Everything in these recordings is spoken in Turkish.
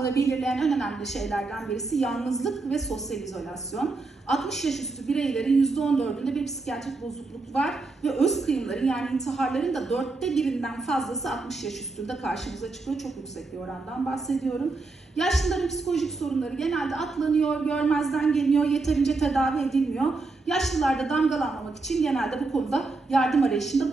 sağlığı belirleyen en önemli şeylerden birisi yalnızlık ve sosyal izolasyon. 60 yaş üstü bireylerin %14'ünde bir psikiyatrik bozukluk var ve öz kıyımların yani intiharların da dörtte birinden fazlası 60 yaş üstünde karşımıza çıkıyor. Çok yüksek bir orandan bahsediyorum. Yaşlıların psikolojik sorunları genelde atlanıyor, görmezden geliniyor, yeterince tedavi edilmiyor. Yaşlılarda damgalanmamak için genelde bu konuda yardım arayışında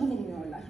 bulunmuyorlar.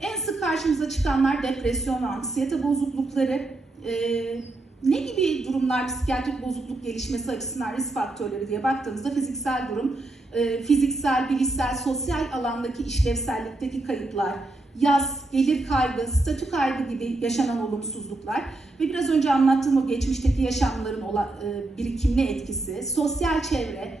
En sık karşımıza çıkanlar depresyon ve anksiyete bozuklukları. Ee, ne gibi durumlar psikiyatrik bozukluk gelişmesi açısından risk faktörleri diye baktığımızda fiziksel durum, e, fiziksel, bilişsel, sosyal alandaki işlevsellikteki kayıplar, yaz, gelir kaybı, statü kaybı gibi yaşanan olumsuzluklar ve biraz önce anlattığım o geçmişteki yaşamların e, birikimli etkisi, sosyal çevre,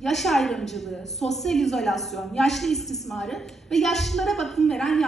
yaş ayrımcılığı, sosyal izolasyon, yaşlı istismarı ve yaşlılara bakım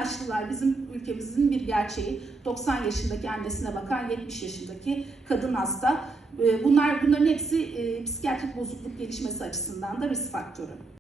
yaşlılar bizim ülkemizin bir gerçeği. 90 yaşındaki annesine bakan 70 yaşındaki kadın hasta. E, Bunlar bunların hepsi e, psikiyatrik bozukluk gelişmesi açısından da risk faktörü.